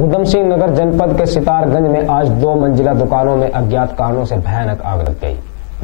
उधम सिंह नगर जनपद के सितारगंज में आज दो मंजिला दुकानों में अज्ञात कारणों से भयानक आग लग गई।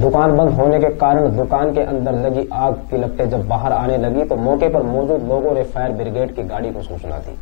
दुकान बंद होने के कारण दुकान के अंदर लगी आग की लपटें जब बाहर आने लगी तो मौके पर मौजूद लोगों ने फायर ब्रिगेड की गाड़ी को सूचना दी।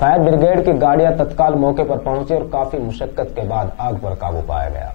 फायर ब्रिगेड की गाड़ियाँ तत्काल मौके पर पहुँची और काफ़ी मुशक्कत के बाद आग पर काबू पाया गया।